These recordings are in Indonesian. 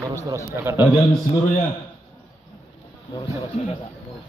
lurus terus Jakarta. Dan seluruhnya lurus terus Jakarta. Lurus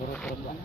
lurus terus pak.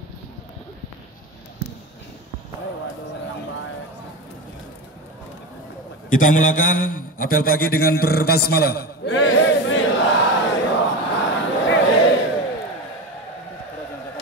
Kita mulakan apel pagi dengan berbasmalah.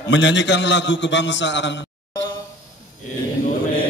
Menyanyikan lagu kebangsaan Saat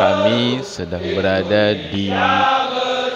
kami sedang berada di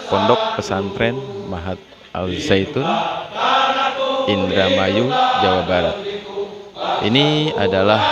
Pondok Pesantren Mahat Al Zaitun, Indramayu, Jawa Barat. Ini adalah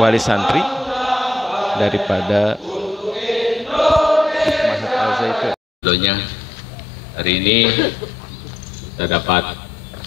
wali santri daripada Mahat Al Zaitun. Tentunya hari ini kita dapat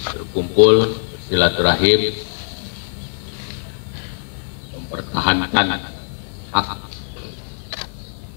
berkumpul silaturahim mempertahankan hak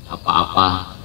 apa-apa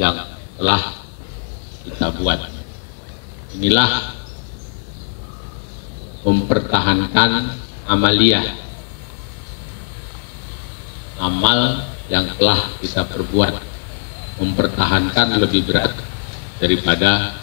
yang telah kita buat. Inilah mempertahankan amalia amal yang telah kita perbuat. Mempertahankan lebih berat daripada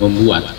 membuat.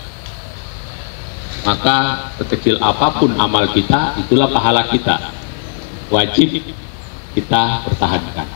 Maka sekecil apa pun amal kita itulah pahala kita wajib kita pertahankan.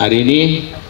Hari ini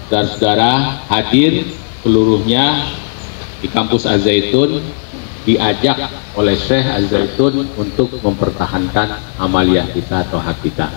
saudara-saudara hadir seluruhnya di kampus Az-Zaitun diajak oleh Syekh Az-Zaitun untuk mempertahankan amaliyah kita atau hak kita.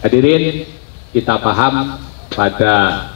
Hadirin kita paham pada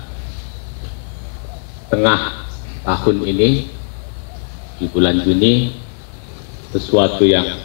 tengah tahun ini di bulan Juni sesuatu yang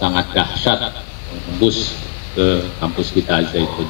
sangat dahsyat menembus ke kampus kita Zaitun.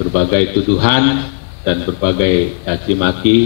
Berbagai tuduhan dan berbagai caci maki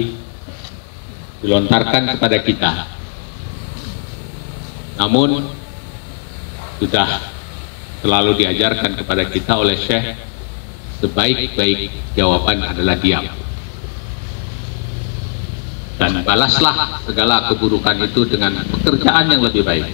dilontarkan kepada kita. Namun sudah selalu diajarkan kepada kita oleh Syekh sebaik-baik jawaban adalah diam dan balaslah segala keburukan itu dengan pekerjaan yang lebih baik.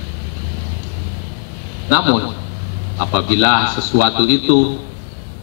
Namun, apabila sesuatu itu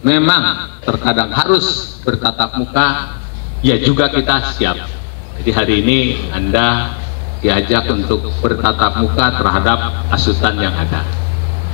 memang terkadang harus bertatap muka, ya juga kita siap. Jadi hari ini Anda diajak untuk bertatap muka terhadap asutan yang ada.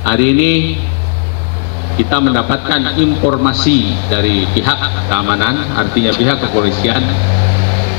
Hari ini kita mendapatkan informasi dari pihak keamanan, artinya pihak kepolisian,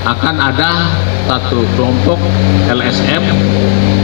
akan ada satu kelompok LSM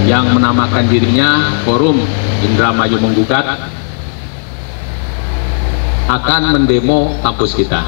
yang menamakan dirinya Forum Indramayu Menggugat akan mendemo kampus kita.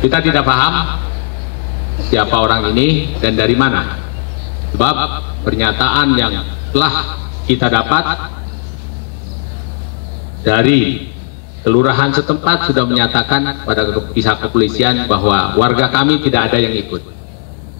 Kita tidak paham siapa orang ini dan dari mana. Sebab pernyataan yang telah kita dapat dari Kelurahan setempat sudah menyatakan pada pihak kepolisian bahwa warga kami tidak ada yang ikut.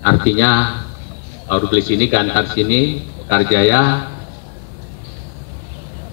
Artinya, Aurublis ini, Gantar sini, Karjaya,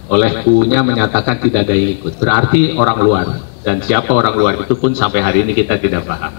oleh kunya menyatakan tidak ada yang ikut. Berarti orang luar. Dan siapa orang luar itu pun sampai hari ini kita tidak paham.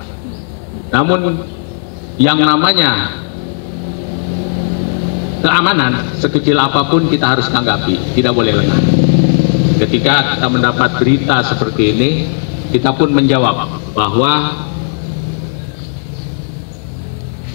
Namun, yang namanya keamanan, sekecil apa pun kita harus tanggapi. Tidak boleh lengah ketika kita mendapat berita seperti ini, kita pun menjawab bahwa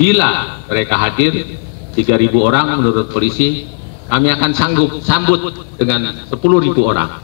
bila mereka hadir 3.000 orang menurut polisi, kami akan sanggup sambut dengan 10.000 orang.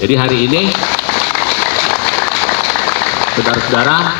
Jadi hari ini, saudara-saudara,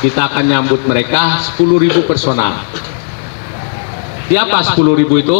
kita akan nyambut mereka 10.000 personal. Siapa 10.000 itu?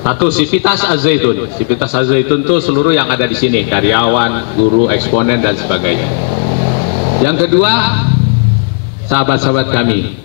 Satu, Sivitas Azaitun. Sivitas itu seluruh yang ada di sini, karyawan, guru, eksponen, dan sebagainya. Yang kedua, sahabat-sahabat kami,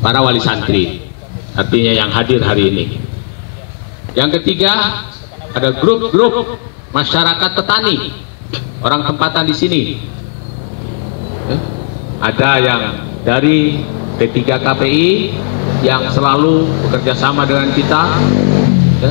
para wali santri, artinya yang hadir hari ini. Yang ketiga, ada grup-grup masyarakat petani, orang tempatan di sini. Ya. Ada yang dari P3 KPI yang selalu bekerja sama dengan kita, ya.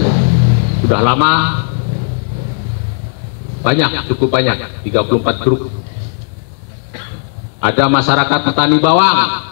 sudah lama, banyak, cukup banyak, 34 grup. Ada masyarakat petani bawang,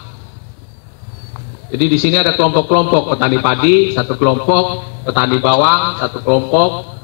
jadi di sini ada kelompok-kelompok petani padi, satu kelompok petani bawang, satu kelompok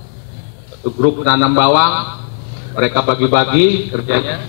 satu grup penanam bawang. Mereka bagi-bagi kerjanya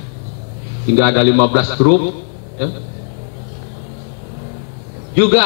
hingga ada 15 grup. Ya. Juga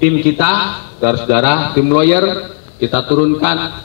tim kita, saudara-saudara, tim lawyer kita turunkan.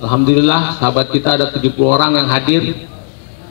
Alhamdulillah sahabat kita ada 70 orang yang hadir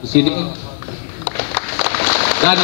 di sini. Dan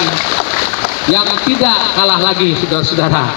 yang tidak kalah lagi saudara-saudara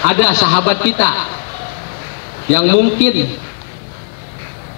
ada sahabat kita yang mungkin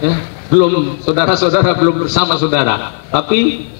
ya, belum saudara-saudara belum bersama saudara, tapi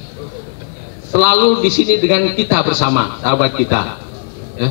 selalu di sini dengan kita bersama sahabat kita. Ya.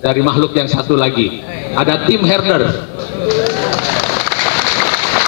Dari makhluk yang satu lagi, ada tim herder.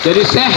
Jadi Syekh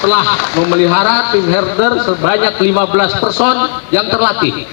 telah memelihara tim herder sebanyak 15 person yang terlatih.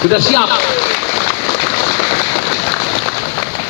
Sudah siap?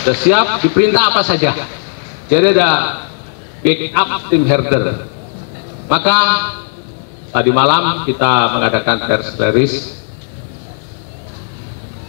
Sudah siap? Diperintah apa saja? Jadi ada backup tim herder. Maka tadi malam kita mengadakan pers release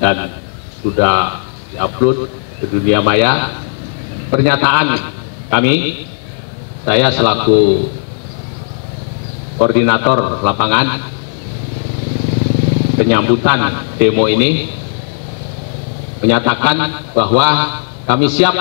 dan sudah diupload ke dunia maya. Pernyataan kami saya selaku koordinator lapangan penyambutan demo ini menyatakan bahwa kami siap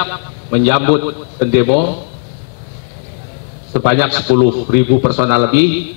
menyambut pendemo sebanyak 10.000 personal lebih.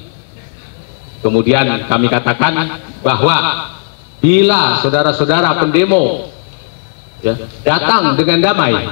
Kemudian kami katakan bahwa bila saudara-saudara pendemo ya, datang dengan damai,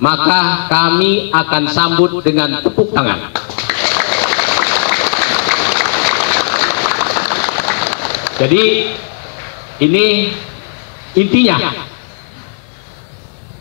maka kami akan sambut dengan tepuk tangan. Jadi ini intinya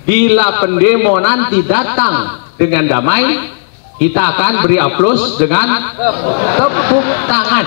Bila pendemo nanti datang dengan damai, kita akan beri aplaus dengan tepuk tangan.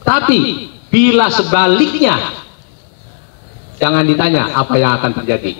Tapi bila sebaliknya, jangan ditanya apa yang akan terjadi.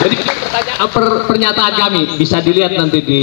Jadi per, pernyataan kami bisa dilihat nanti di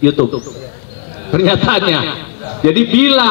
YouTube. Pernyataannya. Jadi bila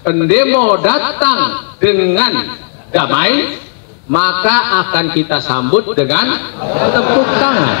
pendemo datang dengan damai, maka akan kita sambut dengan tepuk tangan.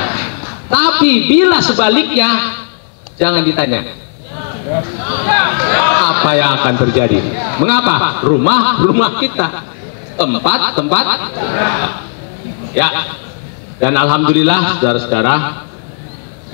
Tapi bila sebaliknya, jangan ditanya. Apa yang akan terjadi? Mengapa? Rumah, rumah kita. Tempat, tempat. Ya. Dan Alhamdulillah, saudara-saudara,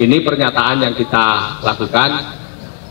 ini pernyataan yang kita lakukan.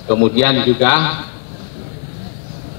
Kemudian juga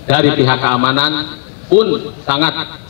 dari pihak keamanan pun sangat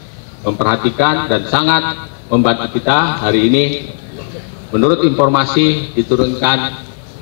memperhatikan dan sangat membantu kita hari ini menurut informasi diturunkan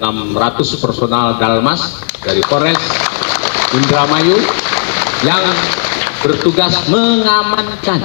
600 personal Dalmas dari Polres Indramayu yang bertugas mengamankan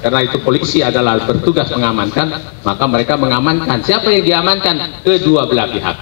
karena itu polisi adalah bertugas mengamankan maka mereka mengamankan. Siapa yang diamankan? Kedua belah pihak.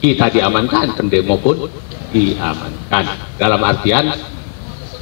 Kita diamankan pendemo pun diamankan. Dalam artian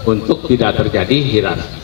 untuk tidak terjadi hierarki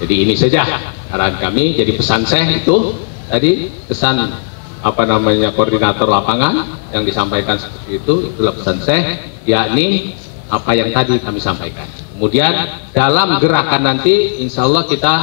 jadi ini saja arahan kami. Jadi pesan saya itu tadi pesan apa namanya koordinator lapangan yang disampaikan seperti itu itulah pesan saya yakni apa yang tadi kami sampaikan. Kemudian dalam gerakan nanti insya Allah kita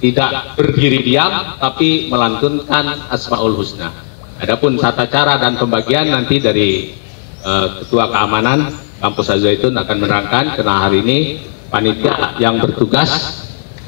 tidak berdiri diam tapi melantunkan asmaul husna. Adapun tata cara dan pembagian nanti dari Eh, Ketua Keamanan Kampus Al-Zaitun akan menerangkan karena hari ini panitia yang bertugas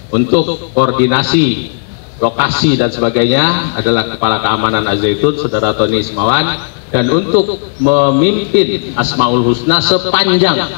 untuk koordinasi lokasi dan sebagainya adalah Kepala Keamanan Al-Zaitun Saudara Tony Ismawan. Dan untuk memimpin Asmaul Husna sepanjang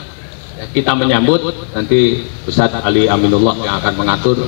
kita menyambut nanti Ustadz Ali Aminullah yang akan mengatur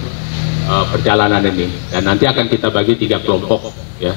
uh, perjalanan ini dan nanti akan kita bagi tiga kelompok ya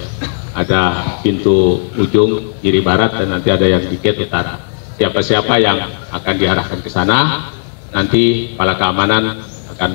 ada pintu ujung kiri barat dan nanti ada yang dikit utara. Siapa-siapa yang akan diarahkan ke sana, nanti kepala keamanan akan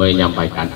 menyampaikan.